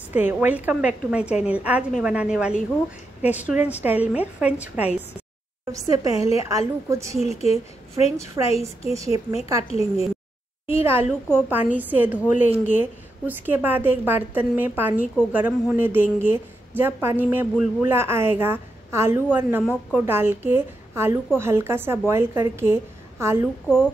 नमस्ते welcome back to my channel आज मैं बनाने वाली हूँ रेस्टोरेंट स्टाइल में फ्रेंच फ्राइज सबसे पहले आलू को छील के फ्रेंच फ्राइज के शेप में काट लेंगे। फिर आलू को पानी से धो लेंगे। उसके बाद एक बर्तन में पानी को गर्म होने देंगे। जब पानी में बुलबुला आएगा, आलू और नमक को डाल के आलू को हल्का सा बॉयल करके आलू को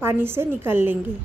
पानी से निकाल लेंगे।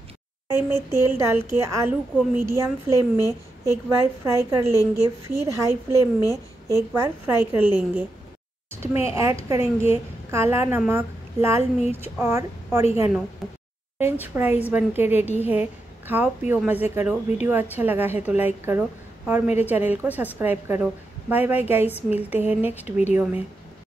फ्राई में तेल डाल के आलू को मीडियम फ्लेम में एक बार फ्राई कर लेंगे। फिर हाई फ्लेम में एक बार फ्राई कर लेंगे। लास्ट में ऐड करेंगे काला नमक, लाल मिर्च और ऑरिगेनो। फ्रेंच फ्राइज बन के रेडी है। खाओ, पियो, मज़े करो। वीडियो अच्छा लगा है तो लाइक करो और मेरे चैनल को सब्सक्राइब करो। बाय बाय गाइस, मिलते हैं नेक्स्ट वीडियो में।